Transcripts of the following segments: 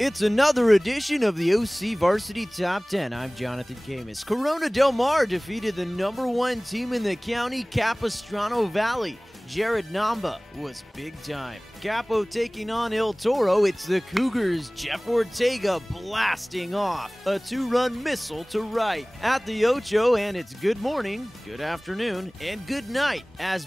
It's another edition of the OC Varsity Top 10. I'm Jonathan Khamis. Corona Del Mar defeated the number one team in the county, Capistrano Valley. Jared Namba was big time. Capo taking on El Toro. It's the Cougars. Jeff Ortega blasting off a two run missile to right at the Ocho. And it's good morning, good afternoon, and good night as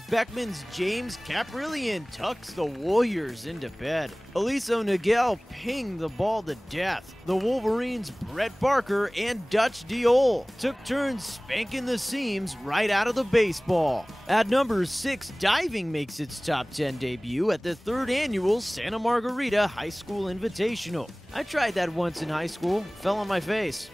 Beckman's James Kaprielian tucks the Warriors into bed. Aliso Niguel pinged the ball to death. The Wolverines' Brett Barker and Dutch Deol took turns spanking the seams right out of the baseball. At number six, makes its top 10 debut at the third annual Santa Margarita High School Invitational. I tried that once in high school, fell on my face.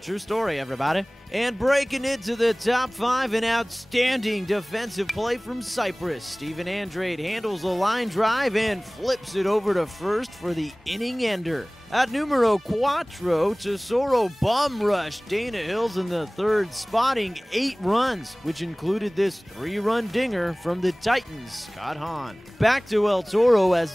True story, everybody. And breaking into the top five, an outstanding defensive play from Cypress. Steven Andrade handles a line drive and flips it over to first for the inning ender. At numero cuatro, Tesoro bum rush Dana Hills in the third, spotting eight runs, which included this three-run dinger from the Titans, Scott Hahn. Back to El Toro as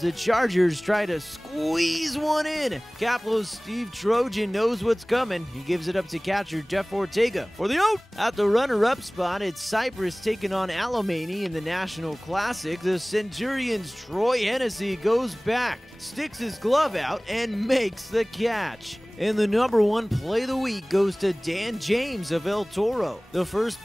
the Chargers try to squeeze one in. Capo's Steve Trojan knows what's coming. He gives it up to catcher Jeff Ortega for the out. At the runner-up spot, it's Cypress taking on Alemany in the National Classic. The Centurions' Troy Hennessey goes back, sticks his glove out, and makes makes the catch. And the number one play of the week goes to Dan James of El Toro. The first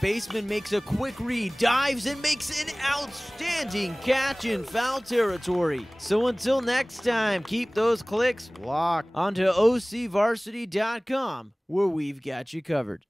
baseman makes a quick read, dives, and makes an outstanding catch in foul territory. So until next time, keep those clicks locked onto OCVarsity.com where we've got you covered.